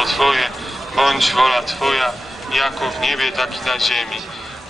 królestwo Twoje, bądź wola Twoja, jako w niebie, tak i na ziemi.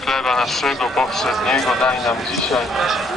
Chleba naszego powszedniego daj nam dzisiaj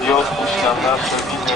i odpuść nam nasze winy,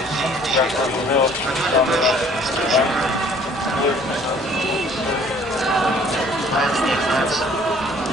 jako i my odpuszczamy Panie Ignacy,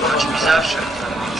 bądź mi zawsze w pomoc.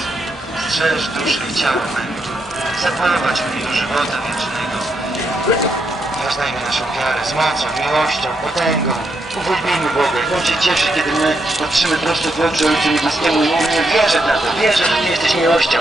Strzeż duszy i ciało mego. Zaprowadź mnie do żywota wiecznego. Poznajmy naszą wiarę z mocą, miłością, potęgą. Uwielbimy Boga. On się cieszy, kiedy my patrzymy prosto w oczy Ojcu Niebieskiemu i mówimy, wierzę na to, wierzę, że Ty jesteś miłością.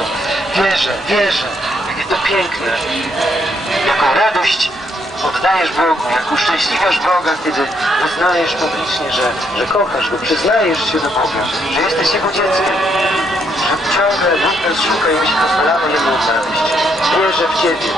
Wierzę, wierzę. Jakie to piękne. Jaką radość oddajesz Bogu, jak uszczęśliwiasz Boga, kiedy uznajesz publicznie, że, że kochasz Go, przyznajesz się do Boga, że jesteś Jego dzieckiem, że ciągle Bóg nas szuka i my się postaramy Jego odnaleźć. Wierzę w Ciebie,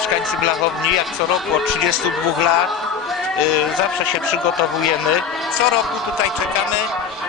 mieszkańcy Blachowni, jak co roku od 32 lat, y, zawsze się przygotowujemy. Co roku tutaj czekamy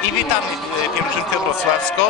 i witamy y, pielgrzymkę wrocławską.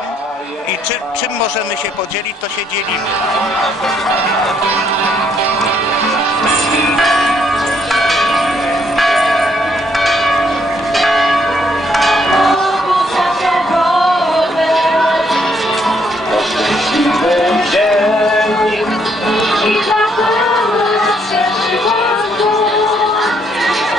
I czy, czym możemy się podzielić, to się dzielimy.